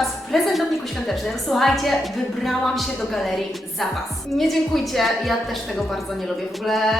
Was w prezentowniku świątecznym. Słuchajcie, wybrałam się do galerii za Was. Nie dziękujcie, ja też tego bardzo nie lubię. W ogóle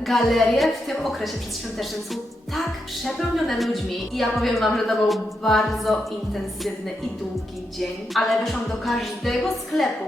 galerie w tym okresie przedświątecznym są tak przepełnione ludźmi. I ja powiem Wam, że to był bardzo intensywny i długi dzień. Ale wyszłam do każdego sklepu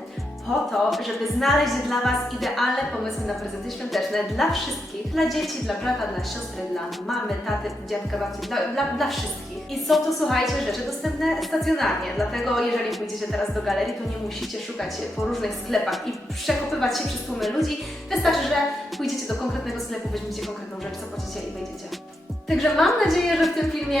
po to, żeby znaleźć dla Was idealne pomysły na prezenty świąteczne dla wszystkich, dla dzieci, dla brata, dla siostry, dla mamy, taty, dziadka, babci, dla, dla, dla wszystkich. I są to, słuchajcie, rzeczy dostępne stacjonarnie, dlatego jeżeli pójdziecie teraz do galerii, to nie musicie szukać po różnych sklepach i przekopywać się przez tłumy ludzi. Wystarczy, że pójdziecie do konkretnego sklepu, weźmiecie konkretną rzecz, zapłacicie i wejdziecie. Także mam nadzieję, że w tym filmie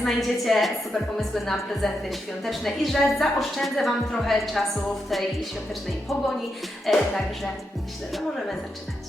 znajdziecie super pomysły na prezenty świąteczne i że zaoszczędzę Wam trochę czasu w tej świątecznej pogoni. E, także myślę, że możemy zaczynać.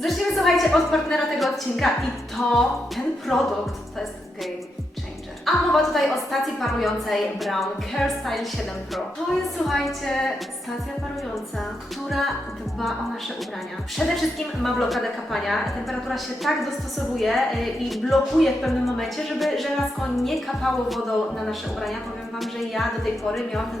Zaczniemy, słuchajcie, od partnera tego odcinka i to, ten produkt, to jest game. A mowa tutaj o stacji parującej Brown CareStyle 7 Pro. To jest, słuchajcie, stacja parująca, która dba o nasze ubrania. Przede wszystkim ma blokadę kapania. Temperatura się tak dostosowuje y, i blokuje w pewnym momencie, żeby żelazko nie kapało wodą na nasze ubrania. Powiem Wam, że ja do tej pory miałam ten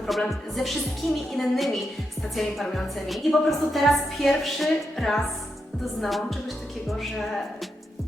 problem ze wszystkimi innymi stacjami parującymi. I po prostu teraz pierwszy raz doznałam czegoś takiego, że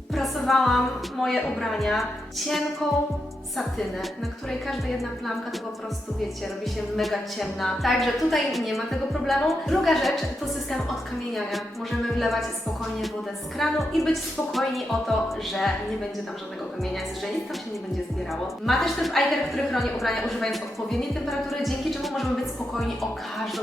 prasowałam moje ubrania cienką satynę, na której każda jedna plamka to po prostu, wiecie, robi się mega ciemna. Także tutaj nie ma tego problemu. Druga rzecz to system odkamieniania. Możemy wlewać spokojnie wodę z kranu i być spokojni o to, że nie będzie tam żadnego kamienia, że nic tam się nie będzie zbierało. Ma też tryb Eiger, który chroni ubrania używając odpowiedniej temperatury, dzięki czemu możemy być spokojni o każdą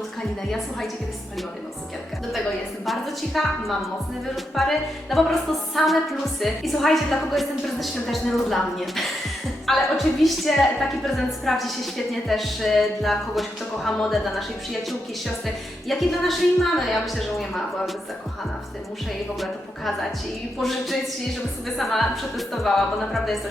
tkaninę. Ja słuchajcie, kiedyś spaliłam jedną sukienkę. Do tego jest bardzo cicha, mam mocny wyrzut pary, no po prostu same plusy. I słuchajcie, dla kogo jest ten prezent świąteczny? No dla mnie. Oczywiście taki prezent sprawdzi się świetnie też y, dla kogoś, kto kocha modę, dla naszej przyjaciółki, siostry, jak i dla naszej mamy. Ja myślę, że moja mama byłaby zakochana w tym. Muszę jej w ogóle to pokazać i pożyczyć żeby sobie sama przetestowała, bo naprawdę jest to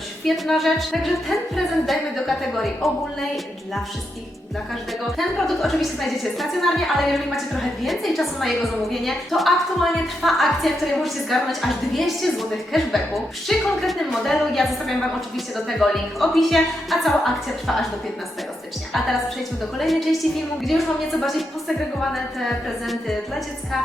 świetna rzecz. Także ten prezent dajmy do kategorii ogólnej dla wszystkich, dla każdego. Ten produkt oczywiście znajdziecie stacjonarnie, ale jeżeli macie trochę więcej czasu na jego zamówienie, to aktualnie trwa akcja, w której możecie zgarnąć aż 200 zł cashbacku. Przy konkretnym modelu ja zostawiam Wam oczywiście do tego link w opisie, a cała akcja trwa aż do 15 stycznia. A teraz przejdźmy do kolejnej części filmu, gdzie już mam nieco bardziej posegregowane te prezenty dla dziecka,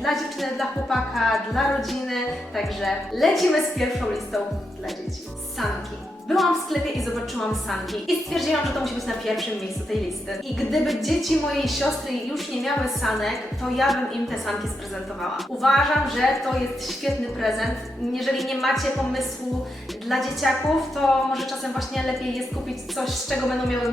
dla dziewczyny, dla chłopaka, dla rodziny. Także lecimy z pierwszą listą dla dzieci. Sanki. Byłam w sklepie i zobaczyłam sanki i stwierdziłam, że to musi być na pierwszym miejscu tej listy. I gdyby dzieci mojej siostry już nie miały sanek, to ja bym im te sanki sprezentowała. Uważam, że to jest świetny prezent. Jeżeli nie macie pomysłu dla dzieciaków, to może czasem właśnie lepiej jest kupić coś, z czego będą miały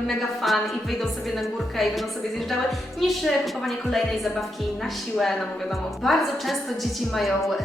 mega fan i wyjdą sobie na górkę i będą sobie zjeżdżały, niż e, kupowanie kolejnej zabawki na siłę, no bo wiadomo. Bardzo często dzieci mają e,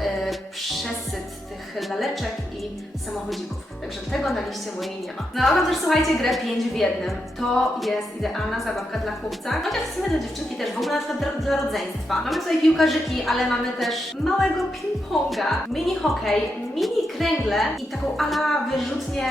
przesyt tych laleczek i samochodzików, także tego na liście mojej nie ma. Znalazłam też, słuchajcie, grę 5 w jednym. To jest idealna zabawka dla chłopca, chociaż w sumie dla dziewczynki też, w ogóle na przykład dla, dla rodzeństwa. Mamy tutaj piłkarzyki, ale mamy też małego ping-ponga, mini hokej, mini kręgle i taką ala wyrzutnię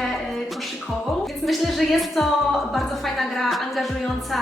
y, koszykową, myślę, że jest to bardzo fajna gra, angażująca,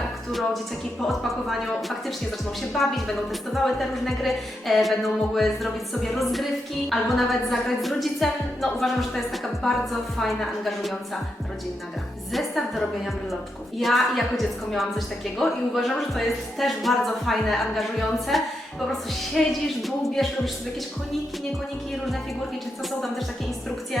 którą dzieciaki po odpakowaniu faktycznie zaczną się bawić, będą testowały te różne gry, e, będą mogły zrobić sobie rozgrywki albo nawet zagrać z rodzicem. No uważam, że to jest taka bardzo fajna, angażująca rodzinna gra. Zestaw do robienia bryloczków. Ja jako dziecko miałam coś takiego i uważam, że to jest też bardzo fajne, angażujące. Po prostu siedzisz, dłubiesz, robisz sobie jakieś koniki, nie koniki, różne figurki, czy co są tam też takie instrukcje,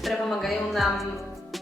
które pomagają nam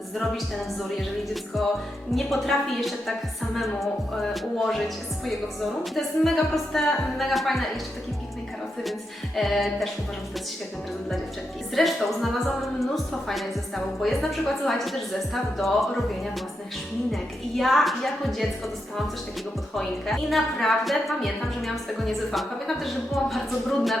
zrobić ten wzór, jeżeli dziecko nie potrafi jeszcze tak samemu e, ułożyć swojego wzoru. To jest mega proste, mega fajne i jeszcze takiej pięknej karocy, więc e, też uważam, że to jest świetny prezent dla dziewczynki. Zresztą znalazłam mnóstwo fajnych zestawów, bo jest na przykład, słuchajcie, też zestaw do robienia własnych szminek. Ja jako dziecko dostałam coś takiego pod choinkę i naprawdę pamiętam, że miałam z tego niezły fan. Pamiętam też, że byłam bardzo brudna,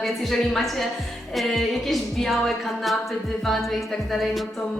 więc jeżeli macie e, jakieś białe kanapy, dywany i tak dalej, no to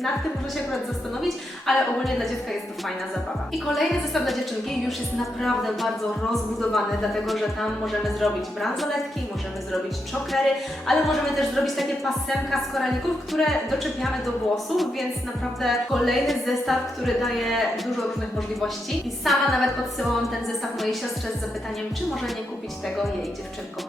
nad tym można się akurat zastanowić, ale ogólnie dla dziecka jest to fajna zabawa. I kolejny zestaw dla dziewczynki już jest naprawdę bardzo rozbudowany, dlatego że tam możemy zrobić bransoletki, możemy zrobić czokery, ale możemy też zrobić takie pasemka z koralików, które doczepiamy do włosów, więc naprawdę kolejny zestaw, który daje dużo różnych możliwości. I sama nawet podsyłałam ten zestaw mojej siostrze z zapytaniem, czy może nie kupić tego jej dziewczynkom.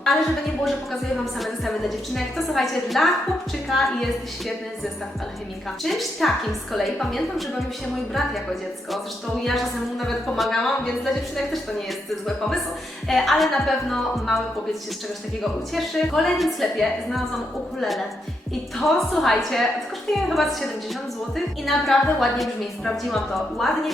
Ale żeby nie było, że pokazuję Wam same zestawy dla dziewczynek, to słuchajcie, dla chłopczyka jest świetny zestaw alchemika. Czym Czymś takim z kolei pamiętam, że bawił się mój brat jako dziecko. Zresztą ja czasem mu nawet pomagałam, więc dla dziewczynek też to nie jest zły pomysł. E, ale na pewno mały chłopiec się z czegoś takiego ucieszy. W kolejnym sklepie znalazłam ukulele. I to, słuchajcie, kosztuje chyba z 70 zł i naprawdę ładnie brzmi. Sprawdziłam to. Ładnie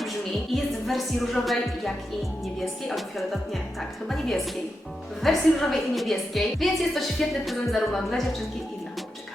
brzmi i jest w wersji różowej, jak i niebieskiej, albo fioletowej. Nie, tak, chyba niebieskiej. W wersji różowej i niebieskiej, więc jest to świetny prezent zarówno dla dziewczynki i dla.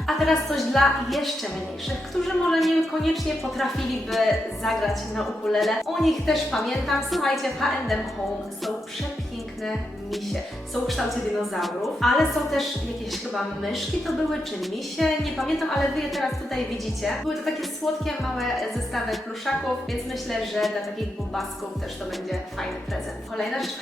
A teraz coś dla jeszcze mniejszych, którzy może niekoniecznie potrafiliby zagrać na ukulele. O nich też pamiętam. Słuchajcie, w H&M Home są przepiękne misie. Są w kształcie dinozaurów, ale są też jakieś chyba myszki to były, czy misie, nie pamiętam, ale Wy je teraz tutaj widzicie. Były to takie słodkie, małe zestawy pluszaków, więc myślę, że dla takich bobasków też to będzie fajny prezent. Kolejna rzecz w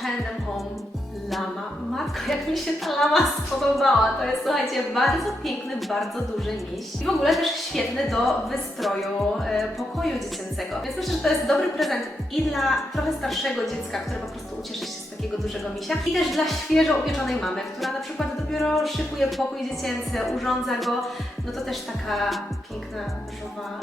H&M Home Lama. Matko, jak mi się ta lama spodobała. To jest, słuchajcie, bardzo piękny, bardzo duży miś. I w ogóle też świetny do wystroju e, pokoju dziecięcego. Więc myślę, że to jest dobry prezent i dla trochę starszego dziecka, które po prostu ucieszy się z takiego dużego misia, i też dla świeżo upieczonej mamy, która na przykład dopiero szykuje pokój dziecięcy, urządza go. No to też taka piękna, różowa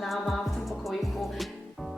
lama w tym pokoiku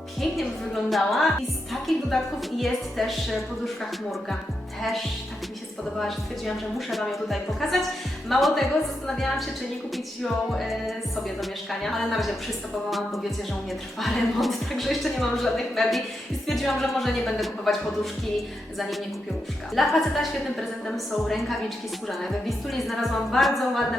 pięknie by wyglądała i z takich dodatków jest też e, poduszka chmurka. Też tak mi się spodobała, że stwierdziłam, że muszę Wam ją tutaj pokazać. Mało tego, zastanawiałam się, czy nie kupić ją e, sobie do mieszkania, ale na razie przystopowałam, bo wiecie, że u mnie trwa remont, także jeszcze nie mam żadnych mebli i stwierdziłam, że może nie będę kupować poduszki, zanim nie kupię łóżka. Dla faceta świetnym prezentem są rękawiczki skórzane. We Wistuli znalazłam bardzo ładne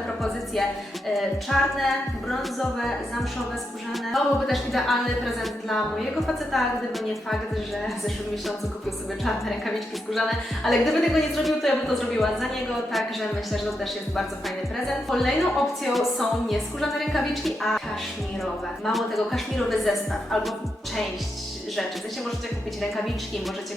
propozycje e, czarne, brązowe, zamszowe, skórzane. To byłby też idealny prezent dla mojego faceta, gdyby nie fakt, że w zeszłym miesiącu kupił sobie czarne rękawiczki skórzane, ale gdyby tego nie zrobił, to ja bym to zrobiła za niego, także myślę, że to też jest bardzo fajny prezent. Kolejną opcją są nie skórzane rękawiczki, a kaszmirowe. Mało tego, kaszmirowy zestaw albo część rzeczy. W sensie możecie kupić rękawiczki, możecie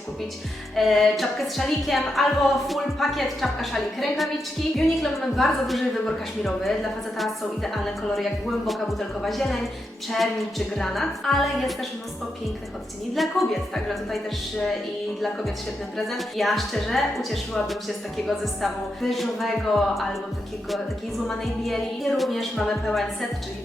kupić e, czapkę z szalikiem albo full pakiet czapka, szalik, rękawiczki. W Uniqlo mamy bardzo duży wybór kaszmirowy. Dla faceta są idealne kolory jak głęboka butelkowa zieleń, czerni czy granat, ale jest też mnóstwo pięknych odcieni dla kobiet, także tutaj też e, i dla kobiet świetny prezent. Ja szczerze ucieszyłabym się z takiego zestawu ryżowego albo takiego, takiej złamanej bieli. I również mamy pełen set, czyli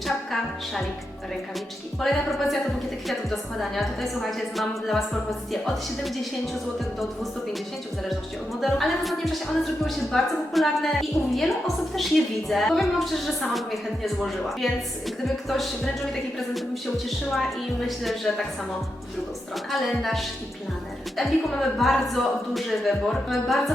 czapka, szalik, rękawiczki. Kolejna propozycja to bukiety kwiatów do składania. Tutaj słuchajcie, mam dla Was propozycję od 70 zł do 250 w zależności od modelu, ale w ostatnim czasie one zrobiły się bardzo popularne i u wielu osób też je widzę. Powiem Wam szczerze, że sama bym je chętnie złożyła. Więc gdyby ktoś wręczył mi taki prezent, to bym się ucieszyła i myślę, że tak samo w drugą stronę. Kalendarz i planer. W Empiku mamy bardzo duży wybór. Mamy bardzo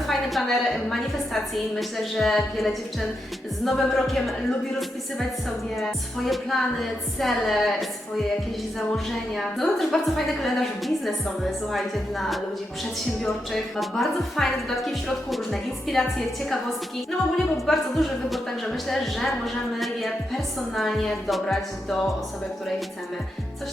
fajny planer manifestacji. Myślę, że wiele dziewczyn z Nowym Rokiem lubi rozpisywać sobie swoje plany, cele, swoje jakieś założenia. No to też bardzo fajny kalendarz biznesowy, słuchajcie, dla ludzi przedsiębiorczych. Ma bardzo fajne dodatki w środku, różne inspiracje, ciekawostki. No ogólnie był bardzo duży wybór, także myślę, że możemy je personalnie dobrać do osoby, której chcemy coś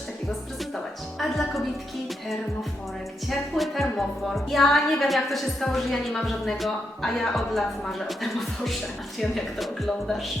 takiego sprezentować. A dla kobietki termoforek, ciepły termofor. Ja nie wiem jak to się stało, że ja nie mam żadnego, a ja od lat marzę o termoforze. A Jan, jak to oglądasz?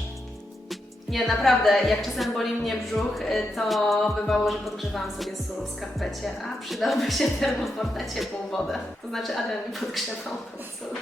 Nie, naprawdę, jak czasem boli mnie brzuch, y, to bywało, że podgrzewałam sobie sól w skarpecie, a przydałby się termofor na ciepłą wodę. To znaczy Adrian mi podgrzewał tą sól.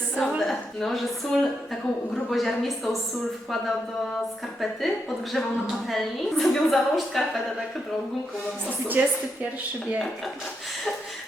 Naprawdę. No, że sól, taką gruboziarnistą sól wkładał do skarpety, podgrzewał na patelni, zawiązaną szkarpetę tak, którą gumką prostu. XXI wiek.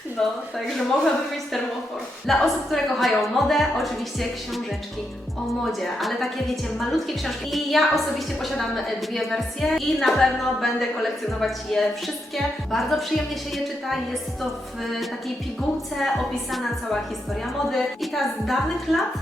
No, także mogłabym mieć termofor. Dla osób, które kochają modę, oczywiście książeczki o modzie, ale takie wiecie, malutkie książki. I ja osobiście posiadam e, dwie wersje i na pewno będę kolekcjonować je wszystkie. Bardzo przyjemnie się je czyta, jest to w takiej pigułce opisana cała historia mody i ta z dawnych lat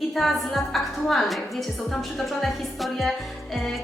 i ta z lat aktualnych. Wiecie, są tam przytoczone historie,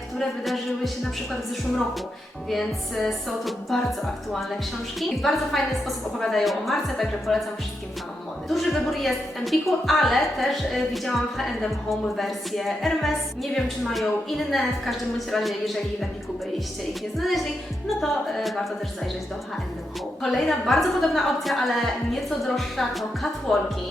które wydarzyły się na przykład w zeszłym roku, więc e, są to bardzo aktualne książki i w bardzo fajny sposób opowiadają o marce, także polecam wszystkim fanom mody. Duży wybór jest w Empiku, ale też e, widziałam w H&M Home wersję Hermes. Nie wiem, czy mają inne, w każdym bądź razie, jeżeli w Empiku byliście ich nie znaleźli, no to e, warto też zajrzeć do H&M Home. Kolejna bardzo podobna opcja, ale nieco droższa to catwalki.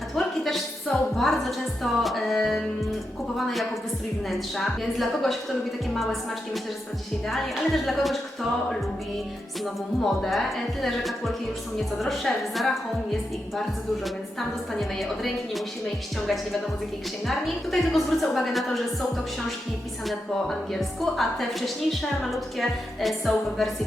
Catwalki też są bardzo często em, kupowane jako wystrój wnętrza, więc dla kogoś, kto lubi lubi takie małe smaczki, myślę, że sprawdzi się idealnie, ale też dla kogoś, kto lubi znowu modę. E, Tyle, że catwalki już są nieco droższe, w Zara jest ich bardzo dużo, więc tam dostaniemy je od ręki, nie musimy ich ściągać nie wiadomo z jakiej księgarni. Tutaj tylko zwrócę uwagę na to, że są to książki pisane po angielsku, a te wcześniejsze, malutkie e, są w wersji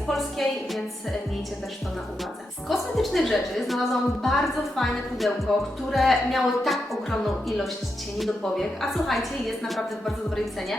polskiej, więc e, miejcie też to na uwadze. Z kosmetycznych rzeczy znalazłam bardzo fajne pudełko, które miało tak ogromną ilość cieni do powiek, a słuchajcie, jest naprawdę w bardzo dobrej cenie.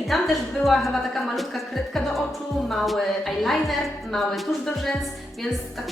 I tam też była chyba taka malutka kredka do oczu, mały eyeliner, mały tusz do rzęs, więc tak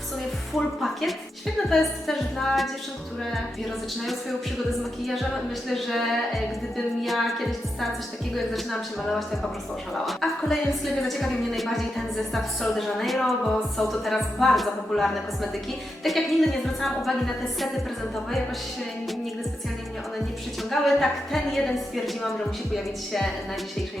sumie full pakiet. Świetne to jest też dla dziewczyn, które dopiero zaczynają swoją przygodę z makijażem. Myślę, że e, gdybym ja kiedyś dostała coś takiego, jak zaczynałam się malować, to ja po prostu oszalałam. A w kolejnym sklepie zaciekawił mnie najbardziej ten zestaw Sol de Janeiro, bo są to teraz bardzo popularne kosmetyki. Tak jak nigdy nie zwracałam uwagi na te sety prezentowe, jakoś e, nigdy specjalnie mnie one nie przyciągały, tak ten jeden stwierdziłam, że musi pojawić się na dzisiejszej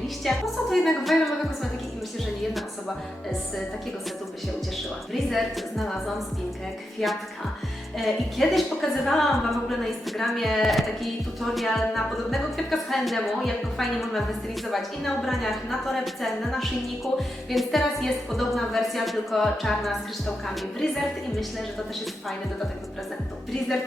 liście. Bo są to jednak wajlowe kosmetyki i myślę, że nie jedna osoba z takiego setu by się ucieszyła. W Reserved znalazłam spinkę kwiatka. E, I kiedyś pokazywałam Wam w ogóle na Instagramie taki tutorial na podobnego kwiatka z H&M-u, jak go fajnie można wystylizować i na ubraniach, na torebce, na naszyjniku, więc teraz jest podobna wersja, tylko czarna z kryształkami Reserved i myślę, że to też jest fajny dodatek do prezentu. Reserved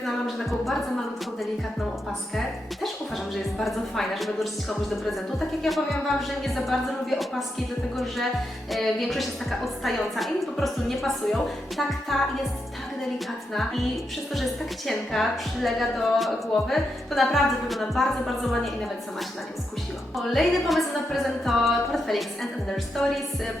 znalazłam, że taką bardzo malutką, delikatną opaskę. Też uważam, że jest bardzo fajna, żeby dorzucić komuś do prezentu. Tak jak ja powiem Wam, że nie za bardzo lubię opaski, dlatego że e, większość jest taka odstająca i mi po prostu nie pasują. Tak ta jest tak delikatna i przez to, że jest tak cienka, przylega do głowy, to naprawdę wygląda bardzo, bardzo ładnie i nawet sama się na nią skusiłam. Kolejny pomysł na prezent to portfelik z And Under Stories,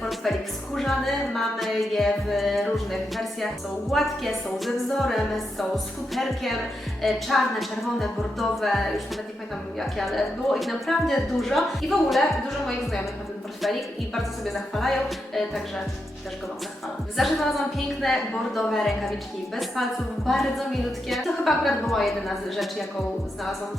portfelik skórzany. Mamy je w różnych wersjach. Są gładkie, są ze wzorem, są z futerkiem, e, czarne, czerwone, bordowe, już nawet nie pamiętam jakie, ale było ich naprawdę dużo i w ogóle dużo moich znajomych ma ten portfelik i bardzo sobie zachwalają, e, także też go Wam zachwalam. Znalazłam piękne, bordowe rękawiczki bez palców, bardzo milutkie. To chyba akurat była jedyna z rzeczy, jaką znalazłam w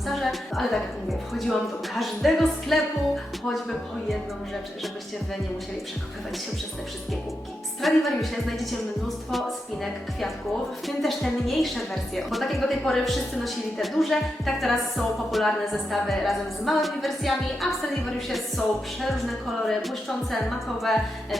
Zarze, ale tak jak mówię, wchodziłam do każdego sklepu, choćby po jedną rzecz, żebyście Wy nie musieli przekopywać się przez te wszystkie półki. W Stradivariusie znajdziecie mnóstwo spinek kwiatków, w tym też te mniejsze wersje, bo tak jak do tej pory wszyscy nosili te duże, tak teraz są popularne zestawy razem z małymi wersjami, a w Stradivariusie są przeróżne kolory, błyszczące, matowe,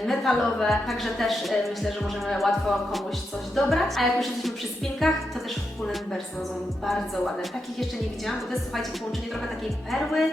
metalowe, także też e, myślę, że możemy łatwo komuś coś dobrać. A jak już jesteśmy przy spinkach, to też w Pull&Bear są bardzo ładne. Takich jeszcze nie widziałam, bo to jest, słuchajcie, połączenie trochę takiej perły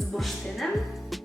z bursztynem.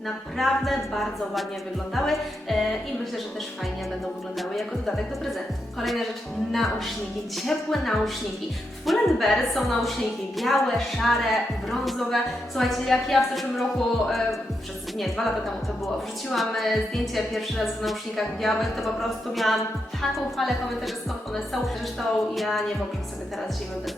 Naprawdę bardzo ładnie wyglądały e, i myślę, że też fajnie będą wyglądały jako dodatek do prezentu. Kolejna rzecz, nauszniki, ciepłe nauszniki. W Pull&Bear są nauszniki białe, szare, brązowe. Słuchajcie, jak ja w zeszłym roku, e, przez, nie, dwa lata temu to było, wrzuciłam e, zdjęcie pierwszy raz w nausznikach białych, to po prostu miałam taką falę komentarzy, skąd one są. Zresztą ja nie wyobrażam sobie teraz zimy bez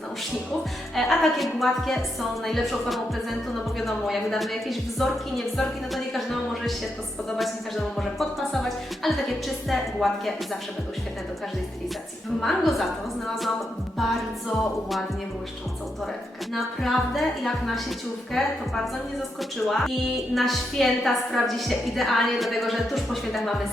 nauszników. A takie gładkie są najlepszą formą prezentu, no bo wiadomo, jak damy jakieś wzorki, nie wzorki, no to nie każdemu może się to spodobać, nie każdemu może podpasować, ale takie czyste, gładkie zawsze będą świetne do każdej stylizacji. W Mango za to znalazłam bardzo ładnie błyszczącą torebkę. Naprawdę, jak na sieciówkę, to bardzo mnie zaskoczyła i na święta sprawdzi się idealnie, dlatego że tuż po świętach mamy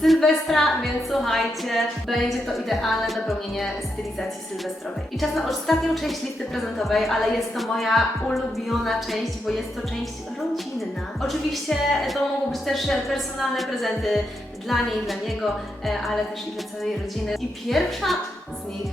Sylwestra, więc słuchajcie, będzie to idealne dopełnienie stylizacji sylwestrowej. I czas na ostatnią część listy prezentowej, ale jest to moja ulubiona część, bo jest to część rodzinna. Oczywiście to mogą być też personalne prezenty dla niej, dla niego, e, ale też i dla całej rodziny. I pierwsza z nich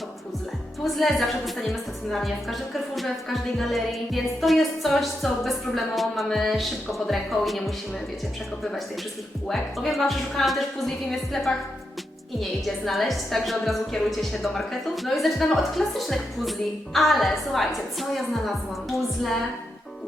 to puzzle. Puzzle zawsze dostaniemy stacjonarnie w każdym Carrefourze, w każdej galerii, więc to jest coś, co bez problemu mamy szybko pod ręką i nie musimy, wiecie, przekopywać tych wszystkich półek. Powiem Wam, że szukałam też puzli w innych sklepach, i nie idzie znaleźć, także od razu kierujcie się do marketów. No i zaczynamy od klasycznych puzli, ale słuchajcie, co ja znalazłam? Puzzle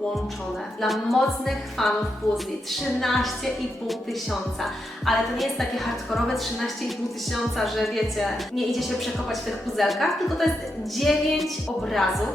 łączone dla mocnych fanów puzli 13,5 tysiąca. Ale to nie jest takie hardkorowe 13,5 tysiąca, że wiecie, nie idzie się przekopać w tych puzelkach, tylko to jest 9 obrazów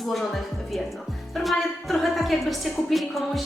złożonych w jedno. Normalnie trochę tak jakbyście kupili komuś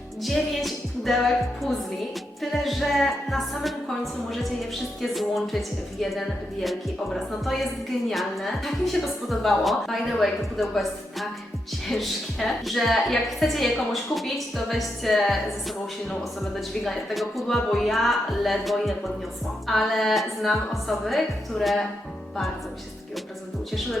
9 pudełek puzli, tyle że na samym końcu możecie je wszystkie złączyć w jeden wielki obraz. No to jest genialne. Tak mi się to spodobało. By the way, to pudełko jest tak ciężkie, że jak chcecie je komuś kupić, to weźcie ze sobą silną osobę do dźwigania tego pudła, bo ja ledwo je podniosłam. Ale znam osoby, które bardzo mi się z takiego prezentu ucieszyły,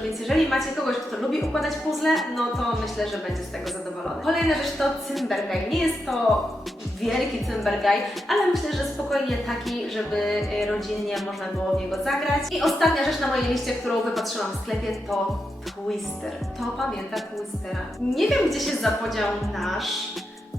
więc jeżeli macie kogoś, kto lubi układać puzzle, no to myślę, że będzie z tego zadowolony. Kolejna rzecz to Cymbergaj. Nie jest to wielki cymbergaj, ale myślę, że spokojnie taki, żeby y, rodzinnie można było w niego zagrać. I ostatnia rzecz na mojej liście, którą wypatrzyłam w sklepie to Twister. To pamięta Twistera. Nie wiem, gdzie się zapodział nasz,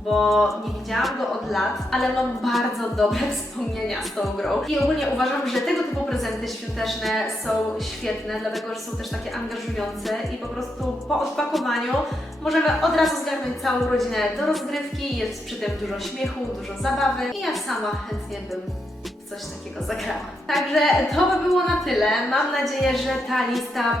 bo nie widziałam go od lat, ale mam bardzo dobre wspomnienia z tą grą. I ogólnie uważam, że tego typu prezenty świąteczne są świetne, dlatego że są też takie angażujące i po prostu po odpakowaniu możemy od razu zgarnąć całą rodzinę do rozgrywki, jest przy tym dużo śmiechu, dużo zabawy i ja sama chętnie bym coś takiego zagrała. Także to by było na tyle. Mam nadzieję, że ta lista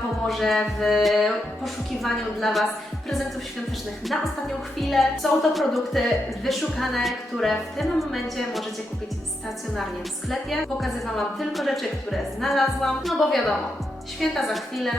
pomoże w poszukiwaniu dla Was prezentów świątecznych na ostatnią chwilę. Są to produkty wyszukane, które w tym momencie możecie kupić stacjonarnie w sklepie. Pokazywałam tylko rzeczy, które znalazłam, no bo wiadomo, święta za chwilę,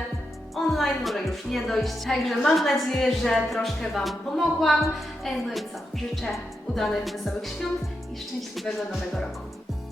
online może już nie dojść. Także mam nadzieję, że troszkę Wam pomogłam. E, No i co? Życzę udanych, wesołych świąt i szczęśliwego nowego roku.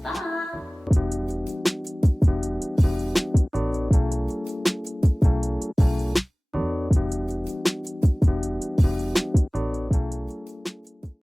Pa!